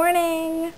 Morning.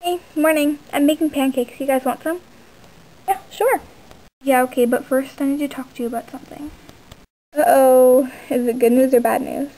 Hey, morning. I'm making pancakes. You guys want some? Yeah, sure. Yeah, okay, but first I need to talk to you about something. Uh-oh. Is it good news or bad news?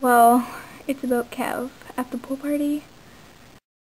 Well, it's about Kev at the pool party.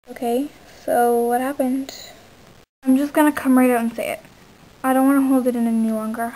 Okay, so what happened? I'm just gonna come right out and say it. I don't want to hold it in any longer.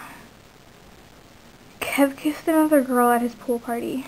Kev kissed another girl at his pool party.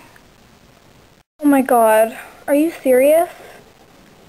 Oh my god. Are you serious?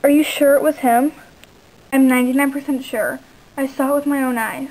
Are you sure it was him? I'm 99% sure. I saw it with my own eyes.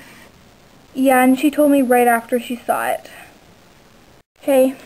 Yeah, and she told me right after she saw it. Hey,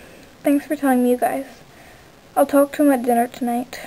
thanks for telling me, you guys. I'll talk to him at dinner tonight.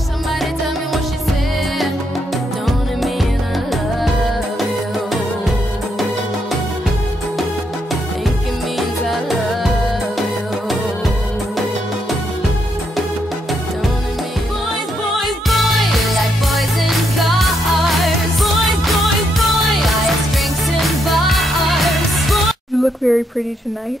Look very pretty tonight.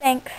Thanks.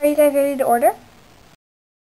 Are you guys ready to order?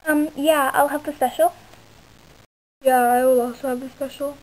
Um, yeah, I'll have the special. Yeah, I will also have the special.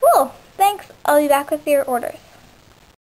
Cool, thanks. I'll be back with your orders.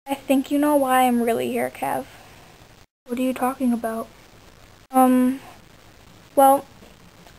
I think you know why I'm really here, Kev. What are you talking about? Um, well,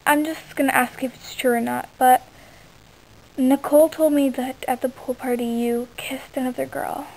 I'm just gonna ask if it's true or not, but Nicole told me that at the pool party you kissed another girl.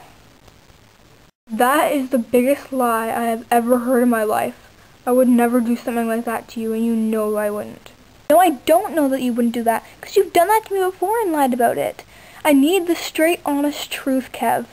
That is the biggest lie I have ever heard in my life. I would never do something like that to you, and you know I wouldn't. No, I don't know that you wouldn't do that, because you've done that to me before and lied about it. I need the straight, honest truth, Kev.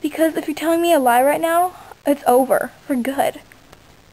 Because if you're telling me a lie right now, it's over, for good.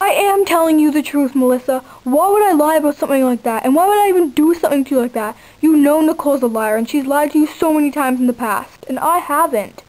I am telling you the truth, Melissa. Why would I lie about something like that? And why would I even do something to you like that? You know Nicole's a liar, and she's lied to you so many times in the past, and I haven't.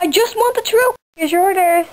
I just want the truth. Here's your orders.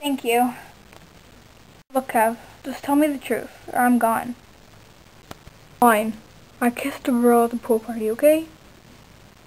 Thank you. Look, Kev, just tell me the truth, or I'm gone. Fine. I kissed a girl at the pool party, okay?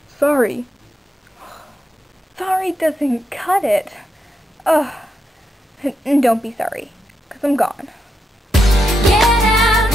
Sorry. Sorry doesn't cut it. Ugh. And don't be sorry, because I'm gone. Get out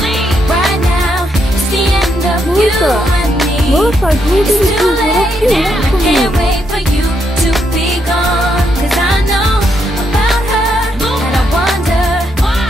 right now. It's the end of Melissa, you and me. Melissa, I told you It's the too truth. What late else you now. want I can't wait for you to be gone. 'Cause I know about her. And I wonder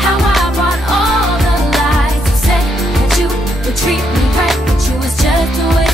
how I brought all the lies. You said that you would treat me right, but you was just a waste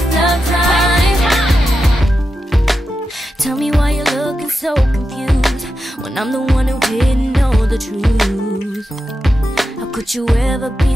so confused when I'm the one who didn't know the truth. How could you ever be